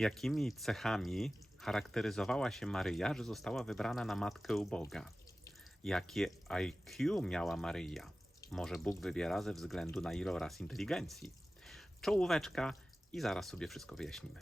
Jakimi cechami charakteryzowała się Maryja, że została wybrana na matkę u Boga? Jakie IQ miała Maryja? Może Bóg wybiera ze względu na iloraz inteligencji? Czołóweczka i zaraz sobie wszystko wyjaśnimy.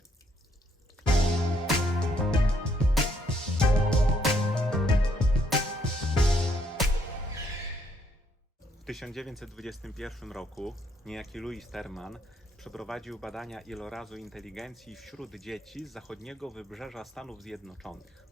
W 1921 roku niejaki Louis Terman przeprowadził badania ilorazu inteligencji wśród dzieci z zachodniego wybrzeża Stanów Zjednoczonych.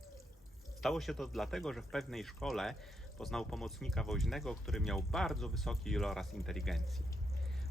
Stało się to dlatego, że w pewnej szkole poznał pomocnika woźnego, który miał bardzo wysoki iloraz inteligencji.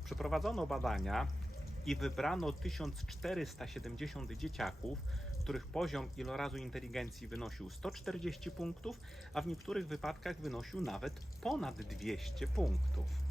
Przeprowadzono badania i wybrano 1470 dzieciaków, których poziom ilorazu inteligencji wynosił 140 punktów, a w niektórych wypadkach wynosił nawet ponad 200 punktów.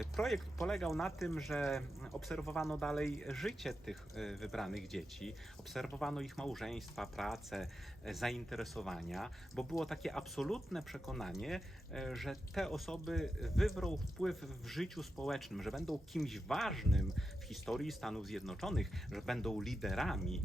E, Projekt polegał na tym, że obserwowano dalej życie tych e, wybranych dzieci, obserwowano ich małżeństwa, pracę, e, zainteresowania, bo było takie absolutne przekonanie, że te osoby wywrą wpływ w życiu społecznym, że będą kimś ważnym w historii Stanów Zjednoczonych, że będą liderami.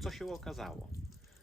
Co się okazało?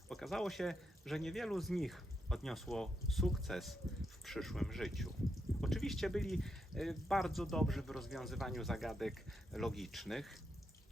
Okazało się, że niewielu z nich odniosło sukces w przyszłym życiu. Oczywiście byli e, bardzo dobrzy w rozwiązywaniu zagadek logicznych,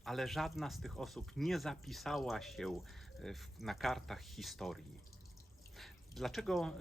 ale żadna z tych osób nie zapisała się w- na kartach historii. Dlaczego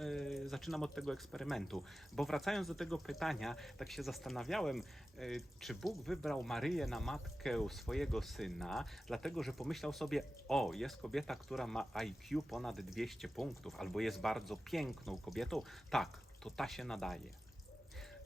y, zaczynam od tego eksperymentu? Bo wracając do tego pytania, tak się zastanawiałem, y, czy Bóg wybrał Maryję na matkę swojego syna, dlatego że pomyślał sobie: O, jest kobieta, która ma IQ ponad 200 punktów, albo jest bardzo piękną kobietą. Tak, to ta się nadaje.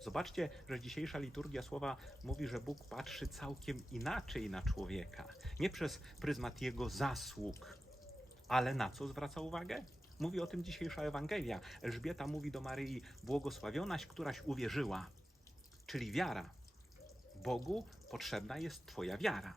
Zobaczcie, że dzisiejsza liturgia słowa mówi, że Bóg patrzy całkiem inaczej na człowieka. Nie przez pryzmat jego zasług, ale na co zwraca uwagę? Mówi o tym dzisiejsza Ewangelia. Elżbieta mówi do Maryi: Błogosławionaś, któraś uwierzyła, czyli wiara. Bogu potrzebna jest Twoja wiara.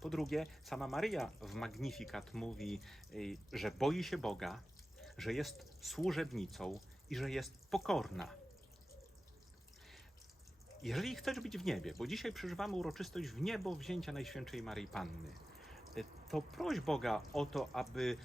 Po drugie, sama Maryja w Magnifikat mówi, y, że boi się Boga, że jest służebnicą i że jest pokorna. Jeżeli chcesz być w niebie, bo dzisiaj przeżywamy uroczystość w niebo wzięcia Najświętszej Maryi Panny, y, to proś Boga o to, aby,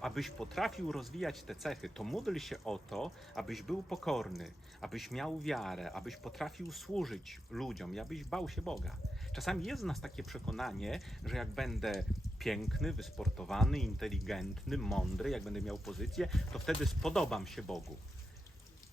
abyś potrafił rozwijać te cechy. To módl się o to, abyś był pokorny, abyś miał wiarę, abyś potrafił służyć ludziom, abyś bał się Boga. Czasami jest w nas takie przekonanie, że jak będę piękny, wysportowany, inteligentny, mądry, jak będę miał pozycję, to wtedy spodobam się Bogu.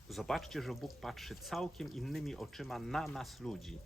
Zobaczcie, że Bóg patrzy całkiem innymi oczyma na nas ludzi.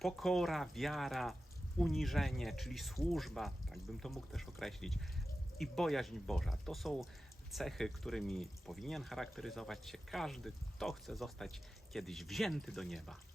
Pokora, wiara, uniżenie, czyli służba, tak bym to mógł też określić, i bojaźń Boża. To są cechy, którymi powinien charakteryzować się każdy, kto chce zostać kiedyś wzięty do nieba.